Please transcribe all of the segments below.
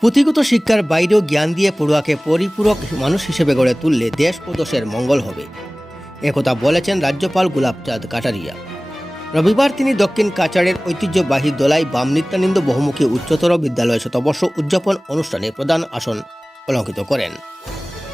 পুঁথিগত শিক্ষার বাইরেও জ্ঞান দিয়ে পড়ুয়াকে পরিপূরক মানুষ হিসেবে গড়ে তুললে দেশ ও দেশের মঙ্গল হবে। একথা বলেছেন রাজ্যপাল গুলাবচাঁদ কাটারিয়া। রবিবার তিনি দক্ষিণ কাচারের ঐতিহ্যবাহী দোলাই বাম নিত্যানন্দ বহুমুখী উচ্চতর বিদ্যালয় শতবর্ষ উদযাপন অনুষ্ঠানে প্রধান আসন অলঙ্কিত করেন।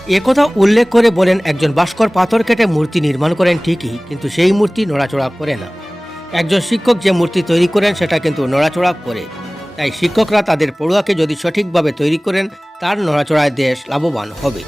একথা উল্লেখ করে বলেন, একজন ভাস্কর পাথর কেটে মূর্তি নির্মাণ করেন ঠিকই, কিন্তু সেই মূর্তি নড়াচড়া করে না। একজন শিক্ষক যে মূর্তি তৈরি করেন সেটা কিন্তু নড়াচড়া করে। তাই শিক্ষকরা তাদের পড়ুয়াকে যদি সঠিকভাবে তৈরি করেন, তার নড়াচড়ায় দেশ লাভবান হবে।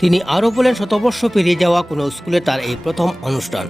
তিনি আরও বলেন, শতবর্ষ পেরিয়ে যাওয়া কোনো স্কুলে তার এই প্রথম অনুষ্ঠান।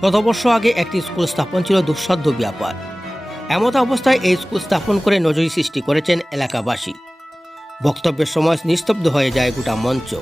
শতবর্ষ আগে একটি স্কুল স্থাপন ছিল দুঃসাধ্য ব্যাপার। এমত অবস্থায় এই স্কুল স্থাপন করে নজরি সৃষ্টি করেছেন এলাকাবাসী। বক্তব্যের সময় নিস্তব্ধ হয়ে যায় গোটা মঞ্চ।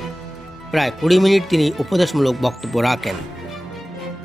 প্রায় কুড়ি মিনিট তিনি উপদেশমূলক বক্তব্য রাখেন।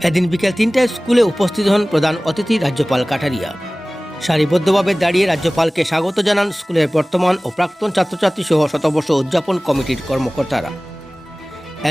এদিন বিকেল তিনটায় স্কুলে উপস্থিত হন প্রধান অতিথি রাজ্যপাল কাটারিয়া সারিবদ্ধভাবে দাঁড়িয়ে রাজ্যপালকে স্বাগত জানান স্কুলের বর্তমান ও প্রাক্তন ছাত্রছাত্রী সহ শতবর্ষ উদযাপন কমিটির কর্মকর্তারা।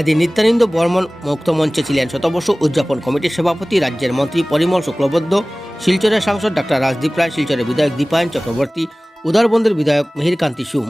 এদিন নিত্যানন্দ বর্মন মুক্ত মঞ্চে ছিলেন শতবর্ষ উদযাপন কমিটির সভাপতি রাজ্যের মন্ত্রী পরিমল শুক্লবদ্ধ শিলচরের সাংসদ ডাক্তার রাজদীপ রায়, শিলচরের বিধায়ক দীপায়ন চক্রবর্তী, উদারবন্দের বিধায়ক মেহিরকান্তি সুম।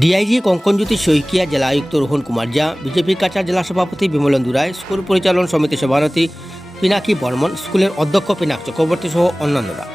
ডিআইজি কঙ্কনজ্যোতি শইকিয়া, জেলা আয়ুক্ত রোহন কুমার জা বিজেপি কাছাড় জেলা সভাপতি বিমলেন্দু রায়, স্কুল পরিচালন সমিতি সভাপতি পিনাকি বর্মন, স্কুলের অধ্যক্ষ পিনাক চক্রবর্তী সহ অন্যান্যরা।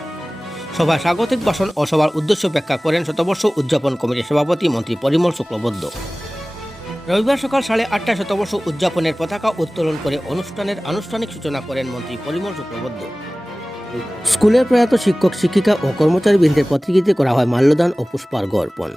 সভায় স্বাগতিক ভাষণ ও সভার উদ্দেশ্য ব্যাখ্যা করেন শতবর্ষ উদযাপন কমিটির সভাপতি মন্ত্রী পরিমল শুক্লবদ্ধ রবিবার সকাল সাড়ে আটটায় শতবর্ষ উদযাপনের পতাকা উত্তোলন করে অনুষ্ঠানের আনুষ্ঠানিক সূচনা করেন মন্ত্রী পরিমল শুক্লবদ্ধ স্কুলের প্রয়াত শিক্ষক, শিক্ষিকা ও কর্মচারীবৃন্দের প্রতিকৃতি করা হয় মাল্যদান ও পুষ্পার্ঘ অর্পণ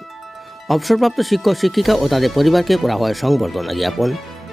অবসরপ্রাপ্ত শিক্ষক, শিক্ষিকা ও তাদের পরিবারকে করা হয় সংবর্ধনা জ্ঞাপন।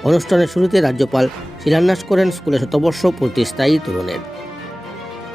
অনুষ্ঠানের শুরুতে রাজ্যপাল শিলান্যাস করেন স্কুলের শতবর্ষ পূর্তি স্থায়ী তরুণের।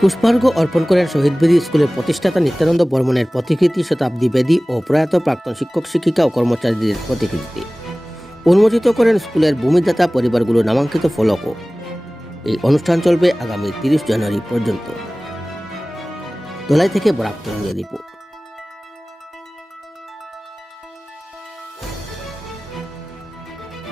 পুষ্পার্ঘ অর্পণ করেন শহীদ বেদী স্কুলের প্রতিষ্ঠাতা নিত্যানন্দ বর্মনের প্রতিকৃতি শতাব্দী বেদী ও প্রয়াত প্রাক্তন শিক্ষক, শিক্ষিকা ও কর্মচারীদের প্রতিকৃতি উন্মোচিত করেন স্কুলের ভূমিদাতা পরিবারগুলোর নামাঙ্কিত ফলকও এই অনুষ্ঠান চলবে আগামী তিরিশ জানুয়ারি পর্যন্ত। দোলাই থেকে বরাক তরঙ্গের রিপোর্ট।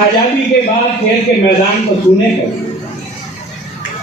आज़ादी के बाद खेल के मैदान को सुने कर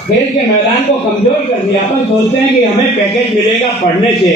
खेल के मैदान को कमज़ोर कर दिया। अपन सोचते हैं कि हमें पैकेज मिलेगा पढ़ने से।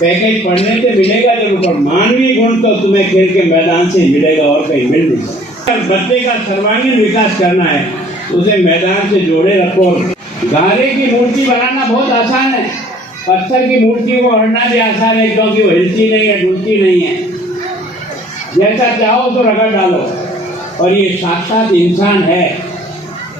पैकेज पढ़ने से मिलेगा ज़रूर पर मानवीय गुण तो तुम्हें खेल के मैदान से ही मिलेगा और कहीं मिल नहीं अगर बच्चे का सर्वांगीण विकास करना है, उसे मैदान से जोड़े रखो। गारे की मूर्ति बनाना बहुत आसान है। पत्थर की मूर्ति को हटना भी आसान है, क्योंकि वो हिलती नहीं है डुलती नहीं है। जैसा चाहो तो रगड़ डालो। और ये साक्षात इंसान है।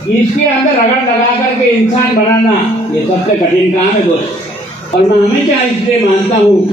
इसके अंदर रगड़ लगा करके इंसान बनाना, ये सबसे कठिन काम है दोस्त। और मैं हमेशा इसलिए मानता हूँ,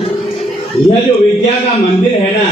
यह जो विद्या का मंदिर है ना,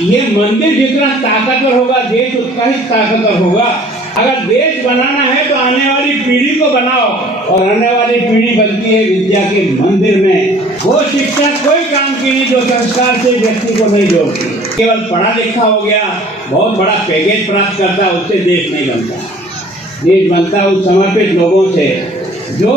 ये मंदिर जितना ताकतवर होगा, देश उतना ही ताकतवर होगा। अगर देश बनाना है तो आने वाली पीढ़ी को बनाओ। और आने वाली पीढ़ी बनती है विद्या के मंदिर में। वो शिक्षा कोई काम की नहीं जो संस्कार से व्यक्ति को नहीं जोड़ती। केवल पढ़ा लिखा हो गया, बहुत बड़ा पैकेज प्राप्त करता है, उससे देश नहीं बनता। देश बनता उस समर्पित लोगों से, जो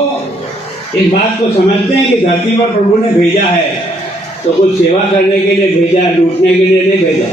इस बात को समझते हैं कि धरती पर प्रभु ने भेजा है। तो कुछ सेवा करने के लिए भेजा लूटने के लिए नहीं भेजा।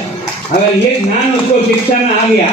अगर ये ज्ञान उसको शिक्षा में आ गया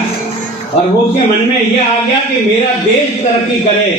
और उसके मन में ये आ गया कि मेरा देश तरक्की करे।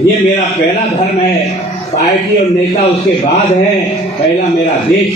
ये मेरा पहला धर्म है। पार्टी और नेता उसके बाद है। पहला मेरा देश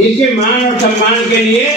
इसके मान और सम्मान के लिए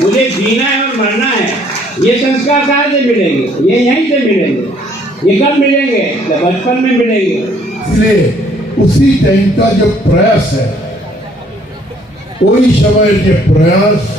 मुझे जीना है और मरना है। ये संस्कार कहाँ से मिलेंगे? ये यहीं से मिलेंगे। ये कब मिलेंगे? जब बचपन में मिलेंगे। इसलिए उसी टाइम का जो प्रयास है, कोई समय के प्रयास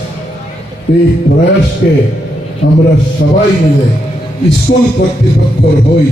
प्रयास के আমরা সবাই মিলে স্কুল কর্তৃপক্ষর হই।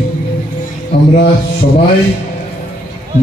আমরা সবাই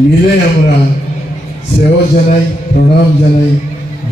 মিলে আমরা সেবা জানাই, প্রণাম জানাই,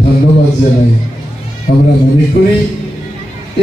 ধন্যবাদ জানাই। আমরা মনে করি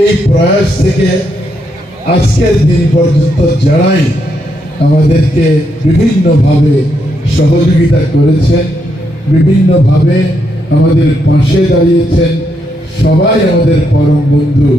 এই প্রয়াস থেকে আজকের দিন পর্যন্ত যারাই আমাদেরকে বিভিন্নভাবে সহযোগিতা করেছেন, বিভিন্নভাবে আমাদের পাশে দাঁড়িয়েছেন, সবাই আমাদের পরম বন্ধু।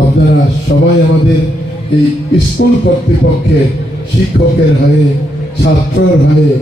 আপনারা সবাই আমাদের এই স্কুল কর্তৃপক্ষের শিক্ষকের হয়ে ছাত্রর হয়ে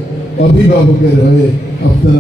অভিভাবকের হয়ে আপনারা